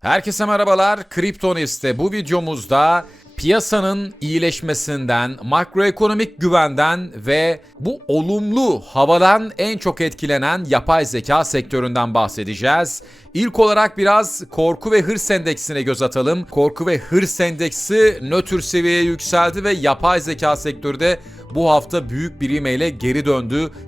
Herkese merhabalar. Kriptonist'te bu videomuzda piyasanın iyileşmesinden, makroekonomik güvenden ve bu olumlu havadan en çok etkilenen yapay zeka sektöründen bahsedeceğiz. İlk olarak biraz korku ve hırs endeksine göz atalım. Korku ve hırs endeksi nötr seviyeye yükseldi ve yapay zeka sektörü de bu hafta büyük bir ivmeyle geri döndü.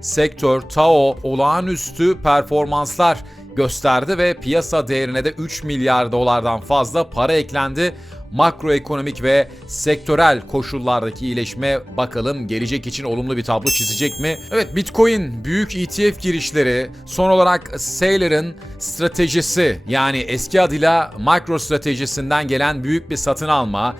Sektör, TAO olağanüstü performanslar gösterdi ve piyasa değerine de 3 milyar dolardan fazla para eklendi. Makroekonomik ve sektörel koşullardaki iyileşme bakalım gelecek için olumlu bir tablo çizecek mi? Evet Bitcoin büyük ETF girişleri, son olarak Saylor'ın stratejisi yani eski adıyla Micro stratejisinden gelen büyük bir satın alma,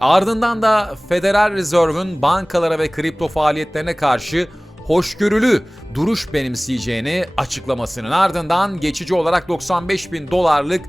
ardından da Federal Reserve'ın bankalara ve kripto faaliyetlerine karşı hoşgörülü duruş benimseyeceğini açıklamasının ardından geçici olarak 95 bin dolarlık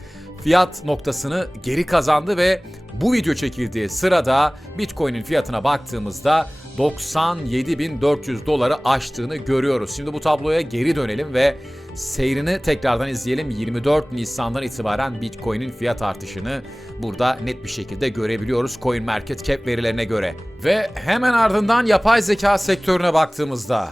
fiyat noktasını geri kazandı ve bu video çekildiği sırada Bitcoin'in fiyatına baktığımızda 97.400 doları aştığını görüyoruz. Şimdi bu tabloya geri dönelim ve seyrini tekrardan izleyelim. 24 Nisan'dan itibaren Bitcoin'in fiyat artışını burada net bir şekilde görebiliyoruz CoinMarketCap verilerine göre. Ve hemen ardından yapay zeka sektörüne baktığımızda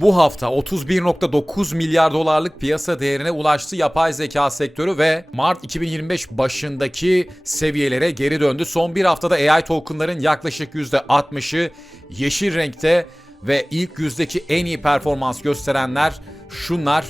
bu hafta 31.9 milyar dolarlık piyasa değerine ulaştı yapay zeka sektörü ve Mart 2025 başındaki seviyelere geri döndü. Son bir haftada AI tokenların yaklaşık %60'ı yeşil renkte ve ilk yüzdeki en iyi performans gösterenler şunlar.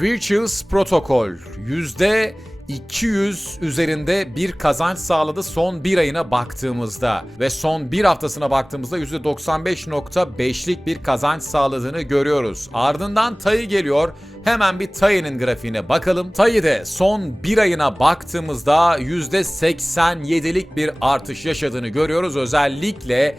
Virtuals Protocol yüzde 200 üzerinde bir kazanç sağladı son bir ayına baktığımızda ve son bir haftasına baktığımızda %95.5'lik bir kazanç sağladığını görüyoruz. Ardından Tayı geliyor. Hemen bir Tayı'nın grafiğine bakalım. Tayı de son bir ayına baktığımızda %87'lik bir artış yaşadığını görüyoruz. Özellikle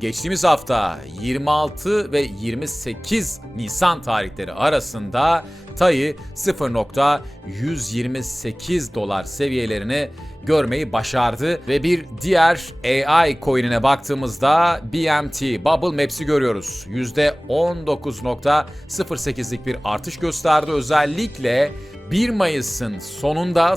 Geçtiğimiz hafta 26 ve 28 Nisan tarihleri arasında TAI 0.128 dolar seviyelerini görmeyi başardı ve bir diğer AI coin'ine baktığımızda BMT Bubble Maps'i görüyoruz. %19.08'lik bir artış gösterdi. Özellikle 1 Mayıs'ın sonunda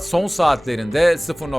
son saatlerinde 0.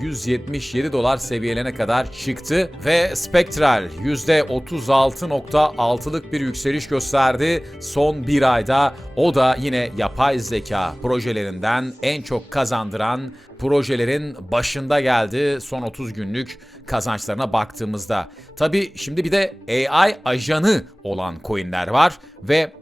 177 dolar seviyelerine kadar çıktı ve Spectral %36.6'lık bir yükseliş gösterdi son bir ayda. O da yine yapay zeka projelerinden en çok kazandıran projelerin başında geldi son 30 günlük kazançlarına baktığımızda. Tabi şimdi bir de AI ajanı olan coinler var ve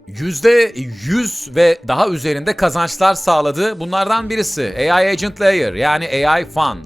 %100 ve daha üzerinde kazançlar sağladı. Bunlardan birisi AI Agent Layer yani AI Fan.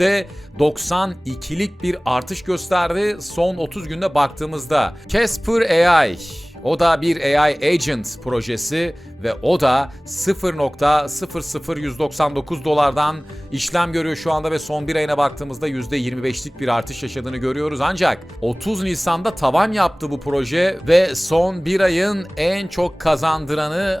%92'lik bir artış gösterdi son 30 günde baktığımızda. Casper AI o da bir AI Agent projesi ve o da 0.00199 dolardan işlem görüyor şu anda ve son bir ayına baktığımızda %25'lik bir artış yaşadığını görüyoruz. Ancak 30 Nisan'da tavan yaptı bu proje ve son bir ayın en çok kazandıranı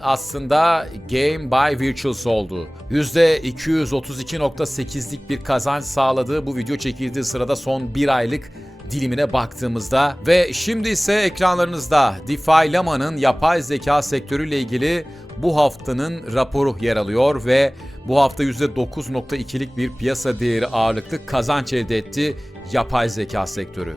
aslında Game by Virtuals oldu. %232.8'lik bir kazanç sağladığı bu video çekildiği sırada son bir aylık dilimine baktığımızda ve şimdi ise ekranlarınızda DeFi Lama'nın yapay zeka sektörüyle ilgili bu haftanın raporu yer alıyor ve bu hafta %9.2'lik bir piyasa değeri ağırlıklı kazanç elde etti yapay zeka sektörü.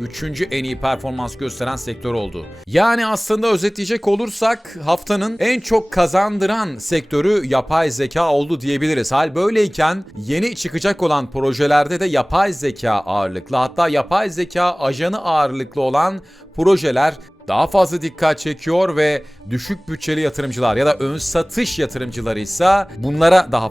Üçüncü en iyi performans gösteren sektör oldu. Yani aslında özetleyecek olursak haftanın en çok kazandıran sektörü yapay zeka oldu diyebiliriz. Hal böyleyken yeni çıkacak olan projelerde de yapay zeka ağırlıklı hatta yapay zeka ajanı ağırlıklı olan projeler daha fazla dikkat çekiyor ve düşük bütçeli yatırımcılar ya da ön satış yatırımcıları ise bunlara daha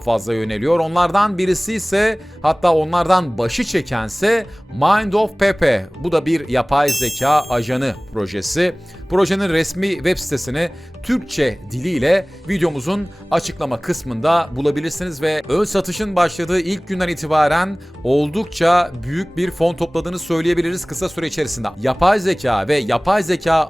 fazla yöneliyor. Onlardan birisi ise hatta onlardan başı çekense Mind of Pepe. Bu da bir yapay zeka ajanı projesi. Projenin resmi web sitesini Türkçe diliyle videomuzun açıklama kısmında bulabilirsiniz ve ön satışın başladığı ilk günden itibaren oldukça büyük bir fon topladığını söyleyebiliriz kısa süre içerisinde. Yapay zeka ve yapay zeka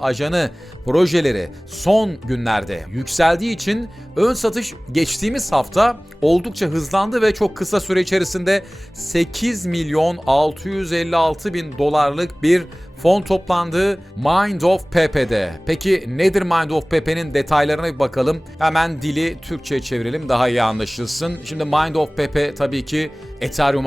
ajanı projeleri son günlerde yükseldiği için ön satış geçtiğimiz hafta oldukça hızlandı ve çok kısa süre içerisinde 8 milyon 656 bin dolarlık bir fon toplandı Mind of Pepe'de. Peki nedir Mind of Pepe'nin detaylarına bir bakalım. Hemen dili Türkçe'ye çevirelim daha iyi anlaşılsın. Şimdi Mind of Pepe tabii ki Ethereum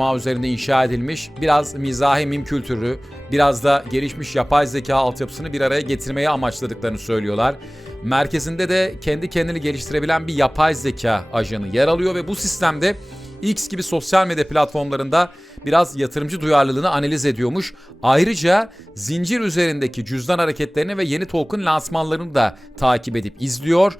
ağ üzerinde inşa edilmiş. Biraz mizahi mim kültürü, biraz da gelişmiş yapay zeka altyapısını bir araya getirmeye amaçladıklarını söylüyorlar. Merkezinde de kendi kendini geliştirebilen bir yapay zeka ajanı yer alıyor ve bu sistemde X gibi sosyal medya platformlarında biraz yatırımcı duyarlılığını analiz ediyormuş. Ayrıca zincir üzerindeki cüzdan hareketlerini ve yeni token lansmanlarını da takip edip izliyor.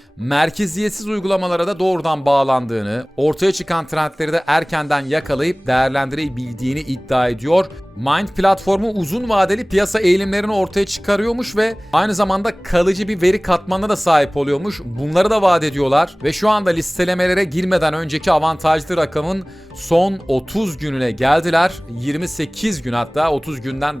Merkeziyetsiz uygulamalara da doğrudan bağlandığını, ortaya çıkan trendleri de erkenden yakalayıp değerlendirebildiğini iddia ediyor. Mind platformu uzun vadeli piyasa eğilimlerini ortaya çıkarıyormuş ve aynı zamanda kalıcı bir veri katmanına da sahip oluyormuş. Bunları da vaat ediyorlar ve şu anda listelemelere girmeden önceki avantajlı rakamın son 30 gününe geldiler. 28 gün hatta 30 günden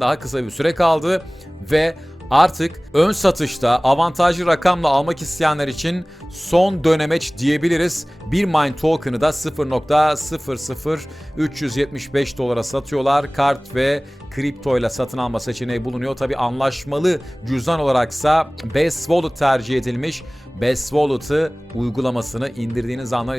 daha kısa bir süre kaldı ve Artık ön satışta avantajlı rakamla almak isteyenler için son dönemeç diyebiliriz. Bir Mind Token'ı da 0.00375 dolara satıyorlar. Kart ve kripto ile satın alma seçeneği bulunuyor. Tabi anlaşmalı cüzdan olaraksa Best Wallet tercih edilmiş. Best Wallet'ı uygulamasını indirdiğiniz andan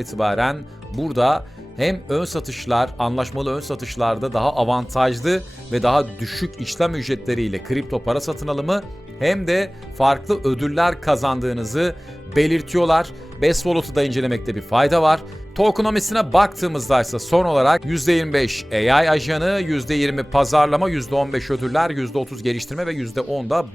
itibaren burada hem ön satışlar, anlaşmalı ön satışlarda daha avantajlı ve daha düşük işlem ücretleriyle kripto para satın alımı hem de farklı ödüller kazandığınızı belirtiyorlar. Best Wallet'ı da incelemekte bir fayda var. Tokenomics'ine baktığımızda ise son olarak %25 AI ajanı, %20 pazarlama, %15 ödüller, %30 geliştirme ve %10 da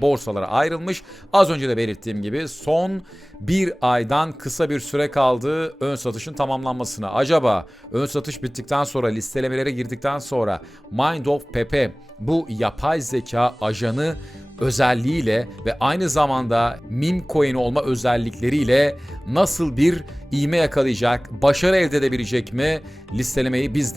borsalara ayrılmış. Az önce de belirttiğim gibi son bir aydan kısa bir süre kaldı ön satışın tamamlanmasına. Acaba ön satış bittikten sonra listelemelere girdikten sonra Mind of Pepe bu yapay zeka ajanı özelliğiyle ve aynı zamanda meme coin olma özellikleriyle nasıl bir iğme yakalayacak, başarı elde edebilecek mi listelemeyi biz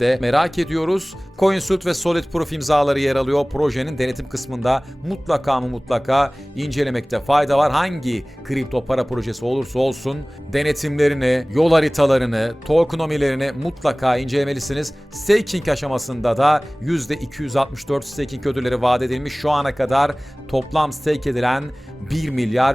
de merak ediyoruz. CoinSuit ve Solid Proof imzaları yer alıyor. Projenin denetim kısmında mutlaka mı mutlaka incelemekte fayda var. Hangi kripto para projesi olursa olsun denetimlerini, yol haritalarını, tokenomilerini mutlaka incelemelisiniz. Staking aşamasında da %264 staking ödülleri vaat edilmiş. Şu ana kadar toplam stake edilen 1 milyar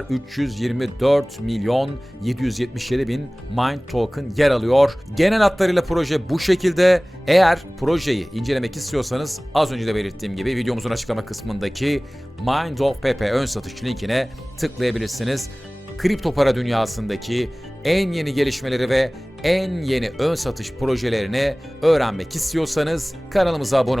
324 milyon 777 bin Mind Token yer alıyor. Genel hatlarıyla proje bu şekilde. Eğer projeyi incelemek istiyorsanız az önce de belirttiğim gibi videomuzun açıklama kısmındaki Mind of Pepe ön satış linkine tıklayabilirsiniz. Kripto para dünyasındaki en yeni gelişmeleri ve en yeni ön satış projelerini öğrenmek istiyorsanız kanalımıza abone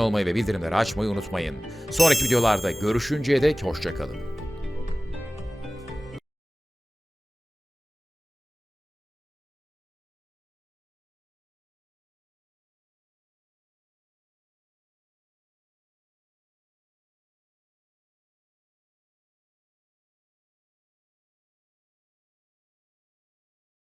olmayı ve bildirimleri açmayı unutmayın. Sonraki videolarda görüşünceye dek hoşçakalın.